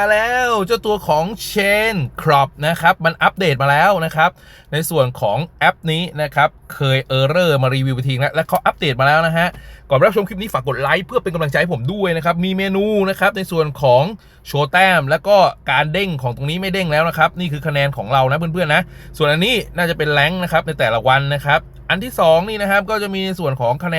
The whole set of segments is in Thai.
มาแล้วเจ้าตัวของ Chain Crop นะครับ มันอัปเดตมาแล้วนะครับ ในส่วนของแอปนี้นะครับ เคยเออร์เรอร์มารีวิวไปทีแล้วและเขาอัปเดตมาแล้วนะฮะ ก่อนรับชมคลิปนี้ฝากกดไลค์เพื่อเป็นกำลังใจให้ผมด้วยนะครับ มีเมนูนะครับในส่วนของโชว์แต้ม แล้วก็การเด้งของตรงนี้ไม่เด้งแล้วนะครับ นี่คือคะแนนของเรานะเพื่อนๆนะ ส่วนอันนี้น่าจะเป็นแรงนะครับในแต่ละวันนะครับ อันที่ 2 นี่นะครับก็จะมีในส่วนของคะแน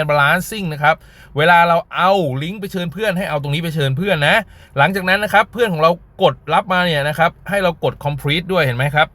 นบาลานซิ่งนะครับ เวลาเราเอาลิงก์ไปเชิญเพื่อนให้เอาตรงนี้ไปเชิญเพื่อนนะ หลังจากนั้นนะครับเพื่อนของเรากดรับมาเนี่ยนะครับให้เรากด complete ด้วยเห็นไหมครับ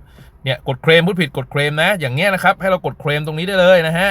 เนี่ยกดเคลมพูดผิดกดเคลมนะ อย่างเงี้ยนะครับให้เรากดเคลมตรงนี้ได้เลยนะฮะ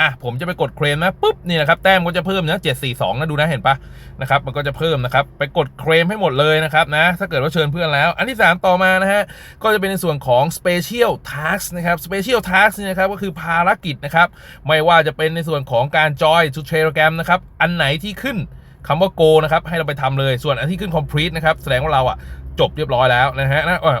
อะผมจะไปกดเคลมนะปุ๊บนี่นะครับแต้มก็จะเพิ่มนะ742นะดูนะเห็นปะนะครับมันก็จะเพิ่มนะครับไปกดเคลมให้หมดเลยนะครับนะถ้าเกิดว่าเชิญเพื่อนแล้ว อันที่ 3 ต่อมานะฮะก็จะเป็นในส่วนของ special task นะครับ special task นี่นะครับก็คือภารกิจนะครับไม่ว่าจะเป็นในส่วนของการจอยทูเทรแกรมนะครับอันไหนที่ขึ้นคำว่า go นะครับให้เราไปทำเลยส่วนอันที่ขึ้น complete นะครับแสดงว่าเราอะจบเรียบร้อยแล้วนะฮะนะอะ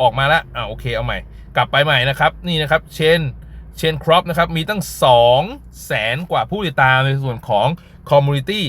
ออกมาแล้วอ่าโอเคเอาใหม่ กลับไปใหม่นะครับนี่นะครับเชน เชนครอปนะครับมีตั้ง 2 แสนกว่าผู้ติดตามในส่วนของ community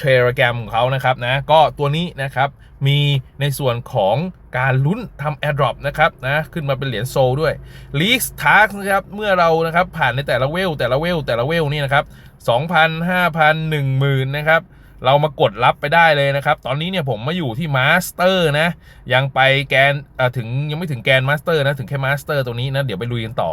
Telegram ของเขานะครับนะก็ตัวนี้นะครับมีในส่วนของการลุ้นทำ airdrop นะครับนะขึ้นมาเป็นเหรียญโซลด้วย leaks task นะครับเมื่อเรานะครับผ่านในแต่ละเวลแต่ละเวลแต่ละเวลนี่นะครับ2,000 5,000 10,000นะครับ เรามากดรับไปได้เลยนะครับ ตอนนี้เนี่ยผมมาอยู่ที่มาสเตอร์นะ ยังไปแกนถึงยังไม่ถึงแกนมาสเตอร์นะ ถึงแค่มาสเตอร์ตรงนี้นะ เดี๋ยวไปลุยกันต่อ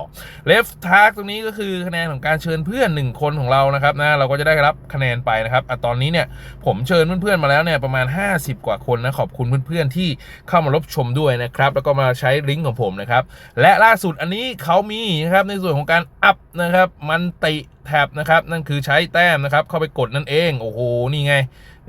left tag ตรงนี้ก็คือคะแนนของการเชิญเพื่อน 1 คนของเรานะครับนะเราก็จะได้รับคะแนนไปนะครับอตอนนี้เนี่ยผมเชิญเพื่อนๆมาแล้วเนี่ยประมาณ 50 กว่าคนนะ ขอบคุณเพื่อนๆที่เข้ามารับชมด้วยนะครับ แล้วก็มาใช้ลิงก์ของผมนะครับ และล่าสุดอันนี้เขามีนะครับในส่วนของการอัพนะครับมันติ แท็บนะครับ นั่นคือใช้แต้มนะครับ เข้าไปกดนั่นเอง โอ้โห นี่ไง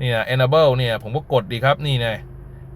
นี่นะ enable เนี่ย ผมก็กดดีครับ นี่ไง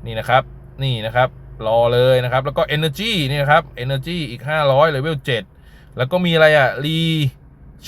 นี่นะครับ นี่นะครับ รอเลยนะครับ แล้วก็ energy นี่นะครับ energy อีก 500 level 7 แล้วก็มีอะไรอะ re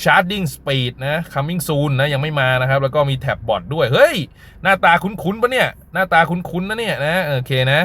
charging speed นะ coming soon นะ ยังไม่มานะครับ แล้วก็มีแท็บบอทด้วย เฮ้ย หน้าตาคุ้นๆปะเนี่ย หน้าตาคุ้นๆนะเนี่ยนะ โอเคนะ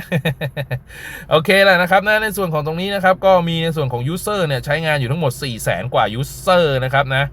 โอเคแหละนะครับนะในส่วนของตรงนี้นะครับ ก็มีในส่วนของ user เนี่ย ใช้งานอยู่ทั้งหมด 4 0 0แสนกว่า user นะครับนะ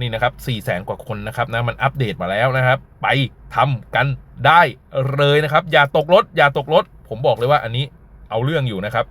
นี่นะครับ 4 0 0แสนกว่าคนนะครับนะ มันอัปเดตมาแล้วนะครับ ไปทำกันได้เลยนะครับ อย่าตกรถ อย่าตกรถ ผมบอกเลยว่าอันนี้เอาเรื่องอยู่นะครับ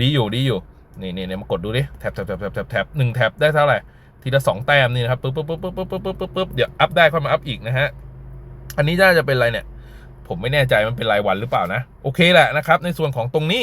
ดีอยู่ ดีอยู่ นี่นี่นี่มากดดูดิ แท็บแท็บแท็บแท็บแท็บหนึ่งแท็บได้เท่าไหร่ ทีละสองแต้มนี่นะครับปึ๊บปึ๊บปึ๊บปึ๊บปึ๊บปึ๊บปึ๊บปึ๊บเดี๋ยวอัพได้ค่อยมาอัพอีกนะฮะอันนี้น่าจะเป็นอะไรเนี่ย ผมไม่แน่ใจมันเป็นรายวันหรือเปล่านะ โอเคแหละนะครับ ในส่วนของตรงนี้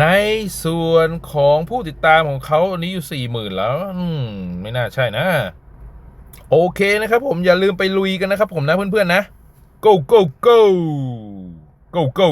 ในส่วนของผู้ติดตามของเขาอันนี้อยู่สี่หมื่นแล้วอืมไม่น่าใช่นะ โอเคนะครับ ผมอย่าลืมไปลุยกันนะครับ ผมนะเพื่อนๆนะ go go go go go